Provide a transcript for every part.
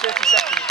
30 seconds.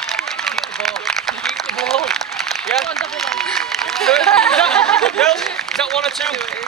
Keep the ball. Keep the ball. Yeah? One double one. is, that, girls, is that one or two? Is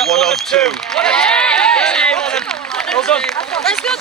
that One one, of or two? two. One of two. Well done. Let's go,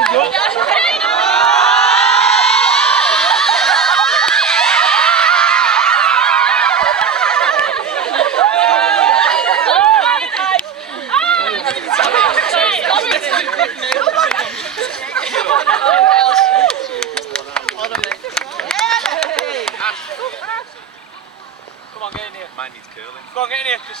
Come on, get in here. Mine needs curling. Go on, get in here. Just...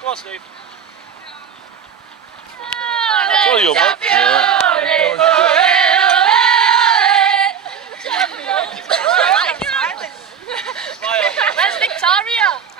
Come on, Steve. Sorry, you, Victoria!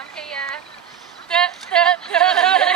I'm here. Da, de.